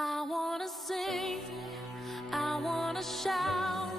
I wanna sing, I wanna shout,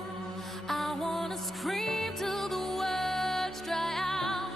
I wanna scream till the words dry out.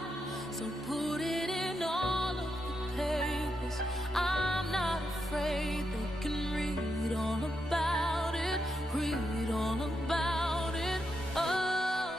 So put it in all of the papers. I'm not afraid, they can read all about it, read all about it. Oh.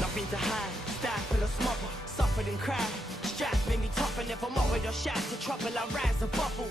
Nothing to hide, stifle or smother, suffered and cried. Strife made me tougher, never mocked or shy to trouble. I rise and bubble.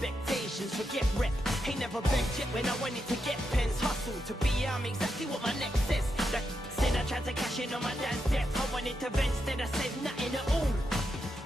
Expectations, forget rep. Ain't never begged yet when I wanted to get pens. Hustle to be, I'm exactly what my next is. That said I tried to cash in on my dad's death. I wanted to vent, instead I said nothing at all.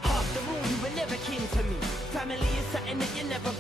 Half the rule, you were never kin to me. Family is something that you never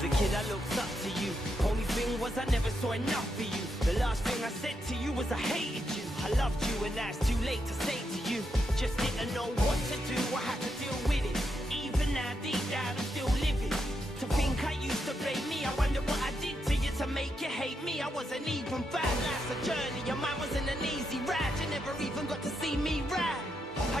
kid I looked up to you. Only thing was I never saw enough for you. The last thing I said to you was I hated you. I loved you and it's too late to say to you. Just didn't know what to do. I had to deal with it. Even now deep down I'm still living. To think I used to blame me. I wonder what I did to you to make you hate me. I wasn't even bad. Life's a journey and mine wasn't an easy ride. You never even got to see me ride. I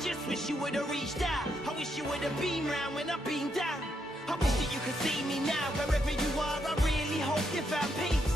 just wish you would've reached out. I wish you would've been round when I've been down. I wish that you could see me now, wherever you are. I really hope you found peace.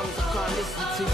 Songs I can't listen to.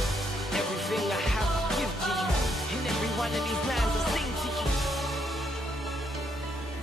Everything I have, I give to you. In every one of these lines, I sing to you.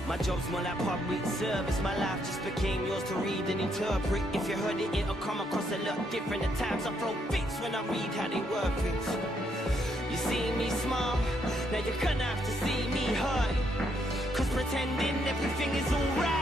My job's more like public service. My life just became yours to read and interpret. If you heard it, it'll come across a lot different. At times I throw fits when I read how they work it. You see me smile, now you're gonna have to see me hurt. Cause pretending everything is alright